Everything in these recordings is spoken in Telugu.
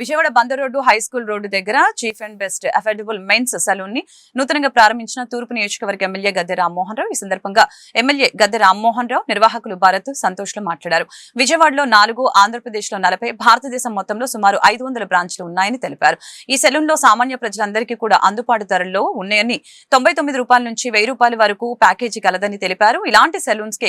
Vijayawada Bandar road high school road దగ్గర cheap and best affordable men's సలూన్ని నూతనంగా ప్రారంభించిన తూర్పు నియోజకవర్గ ఎమ్మెల్యే గద్దె రామ్మోహన్ రావు. ఈ సందర్భంగా ఎమ్మెల్యే గద్దె రామ్మోహన్ రావు నిర్వాహకులు భారత్ సంతోష్లో మాట్లాడారు. విజయవాడలో నాలుగు ఆంధ్రప్రదేశ్లో నలభై భారతదేశం మొత్తంలో సుమారు ఐదు వందల బ్రాంచ్లు ఉన్నాయని తెలిపారు. ఈ సెలూన్లో సామాన్య ప్రజలందరికీ కూడా అందుబాటు ధరల్లో ఉన్నాయని తొంభై తొమ్మిది రూపాయల నుంచి వెయ్యి రూపాయల వరకు ప్యాకేజీ కలదని తెలిపారు. ఇలాంటి సెలూన్స్కి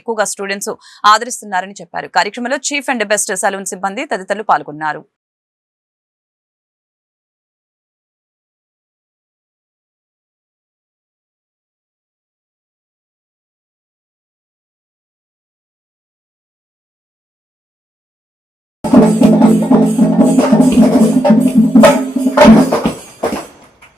ఎక్కువగా స్టూడెంట్స్ ఆదరిస్తున్నారని చెప్పారు. కార్యక్రమంలో చీఫ్ అండ్ బెస్ట్ సెలూన్ సిబ్బంది తదితరులు పాల్గొన్నారు.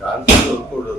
కాన్సెప్ట్ ఒక్కడు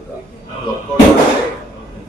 ఒక్కడు అంటే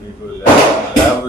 మీకు ల్యాబ్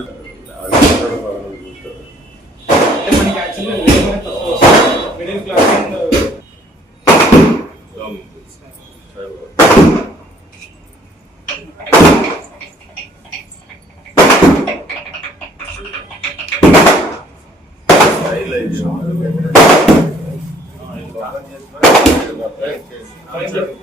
కూడా బాగా చూస్తారు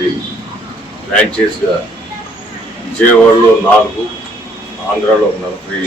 సెలూన్ అనేది ఫ్రాంచైజ్గా విజయవాడలో నాలుగు ఆంధ్రాలో ఒక నలభై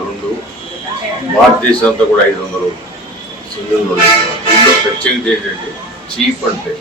రెండు భారతదేశం అంతా కూడా ఐదు వందలు సింగిల్ దీంట్లో ప్రత్యేకత ఏంటంటే చీప్ అంటే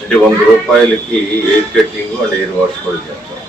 అంటే వంద రూపాయలకి hair cutting and hair wash కూడా చేస్తాం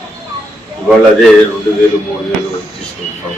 ఇవాళ అదే రెండు వేలు మూడు వేలు తీసుకున్న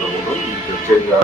ప్రత్యేకంగా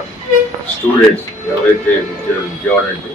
స్టూడెంట్స్ ఎవరైతే విద్య విజయవాడ అంటే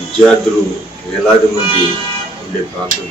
విద్యార్థులు వేలాది మంది ఉండే ప్రాంతం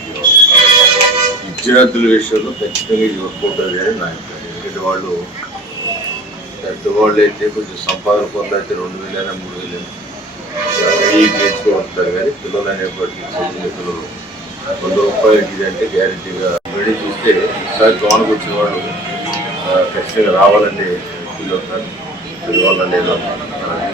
విద్యార్థుల విషయంలో ఖచ్చితంగా ఇది అని నా అభిప్రాయం. ఎందుకంటే వాళ్ళు పెద్దవాళ్ళు అయితే కొంచెం సంపాదన పొందైతే అయితే రెండు వేలైనా మూడు వేలైనా వెయ్యి నేర్చుకోగలుగుతారు కానీ పిల్లలు అనేప్పటికీ చదివిన పిల్లలు వంద రూపాయలకి ఇదంటే గ్యారంటీగా వెళ్ళి చూస్తే ఈసారి గవర్నమెంట్ వచ్చిన వాళ్ళు ఖచ్చితంగా రావాలని ఫీల్ అవుతారు పిల్లవాళ్ళని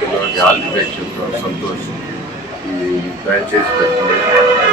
పిల్లలకి ఆల్ ది బెస్ట్ సంతోషం. ఈ ఫ్రాంచైజ్ పెట్టండి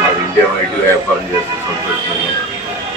మరి ఇండియా వైడ్గా వ్యాపారం చేస్తే సంతోషం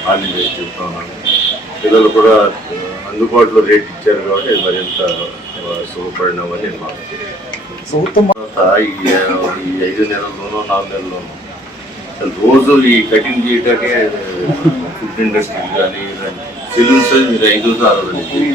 ఆల్ ది బెస్ట్ చెప్తా ఉన్నాను పిల్లలు కూడా అందుబాటులో రేట్ ఇచ్చారు కాబట్టి అది మరింత ఆ, శుభపరిణామని నేను తర్వాత ఈ ఐదు నెలల్లోనూ నాలుగు నెలల్లోనూ అసలు రోజు ఈ కటింగ్ చేయటాకే ఫుడ్ ఇండస్ట్రీ కానీ సెలూన్స్ మీరు ఐదు ఆరు రోజులు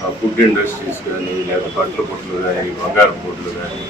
ఆ ఫుడ్ ఇండస్ట్రీస్ కానీ లేదా బట్టల పొట్లు కానీ బంగారు పొట్లు కానీ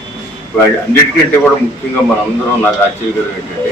అన్నిటికంటే కూడా ముఖ్యంగా మనందరం నాకు ఆశ్చర్యకరం ఏంటంటే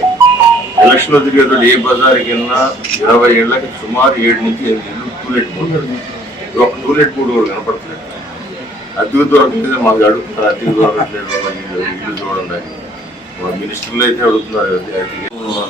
ఎలక్షన్లో తిరిగేటప్పుడు ఏ బజార్కి వెళ్ళినా ఇరవై ఏళ్ళకి సుమారు ఏడు నుంచి ఎనిమిది ఇళ్ళు టూలెట్ బోర్డు. ఒక టూలెట్ బోర్డు కూడా కనపడట్లేదు అద్దెకు దొరకలేదు మాకు అడుగుతున్నారు అద్దెకు దొరకట్లేదు ఇల్లు చూడండి మినిస్టర్లు అయితే అడుగుతున్నారు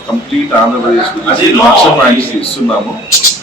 కంప్లీట్ ఆంధ్రప్రదేశ్ గురించి లక్ష పాయింట్స్ ఇస్తున్నాము.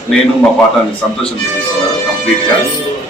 నేను మా పాఠాన్ని సంతోషం చూపిస్తున్నాను కంప్లీట్గా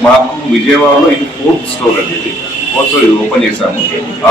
మాకు విజయవాడలో ఇది ఫోర్త్ స్టోర్ అండి ఇది ఓపెన్ చేశాము.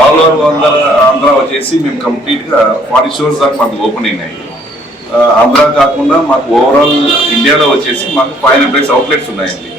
ఆల్ ఓవర్ ఆంధ్ర ఆంధ్ర వచ్చేసి మేము కంప్లీట్గా ఫార్టీ స్టోర్స్ దాకా మాకు ఓపెన్ అయినాయి. ఆంధ్ర కాకుండా మాకు ఓవరాల్ ఇండియాలో వచ్చేసి మాకు ఫైవ్ హండ్రెడ్ అవుట్లెట్స్ ఉన్నాయండి.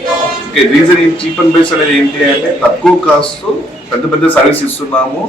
Okay reason cheap and best అనేది ఏంటి అంటే తక్కువ కాస్ట్ పెద్ద పెద్ద సర్వీస్ ఇస్తున్నాము.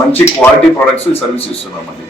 మంచి క్వాలిటీ ప్రొడక్ట్స్ సర్వీస్ ఇస్తున్నామండి.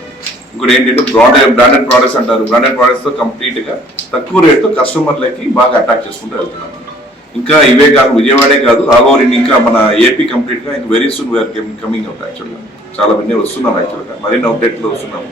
ఇంకోటి ఏంటంటే బ్రాండెడ్ బ్రాండెడ్ ప్రోడక్ట్స్ అంటారు. బ్రాండెడ్ ప్రోడక్ట్స్తో కంప్లీట్గా తక్కువ రేట్తో కస్టమర్లకి బాగా అట్రాక్ట్ చేసుకుంటూ వెళ్తున్నాం. ఇంకా ఇవే కాదు విజయవాడే కాదు ఆల్ ఓవర్ ఇండియా ఇంకా మన ఏపీ కంప్లీట్గా ఇంకా very soon we're coming out యాక్చువల్గా చాలా మంది వస్తున్నాం యాక్చువల్గా. మరిన్ని అవుట్లెట్లో వస్తున్నాం.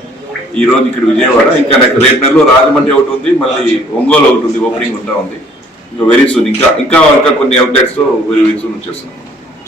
ఈ రోజు ఇక్కడ విజయవాడ ఇంకా నాకు రేపు నెలలో రాజమండ్రి ఒకటి ఉంది మళ్ళీ ఒంగోలు ఒకటి ఉంది ఓపెనింగ్ ఉంటా ఉంది. ఇంకా వెరీ సూన్ ఇంకా ఇంకా ఇంకా కొన్ని అవుట్లెట్స్తో వెరీ సూన్ వచ్చేస్తున్నాం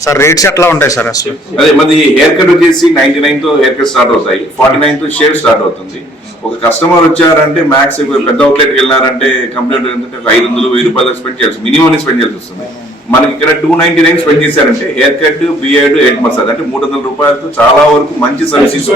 సార్ రేట్స్ ఎట్లా ఉంటాయి సార్ అసలు? అదే మరి హెయిర్ కట్ వచ్చేసి నైన్టీ నైన్తో హెయిర్ కట్ స్టార్ట్ అవుతాయి ఫార్టీ నైన్తో షేవ్ స్టార్ట్ అవుతుంది. ఒక కస్టమర్ వచ్చారంటే మ్యాక్స్ పెద్ద అవుట్లెట్కి వెళ్ళారంటే కంప్లీట్ ఏంటంటే ఐదు వందలు వెయ్యి రూపాయలు స్పెండ్ చేయాల్సి మినిమం స్పెండ్ చేయాల్సి వస్తుంది. మనకి ఇక్కడ టూ నైన్టీ నైన్ స్పెండ్ చేశారంటే hair cut beard head massage అంటే మూడు వందల రూపాయలతో చాలా వరకు మంచి సర్వీస్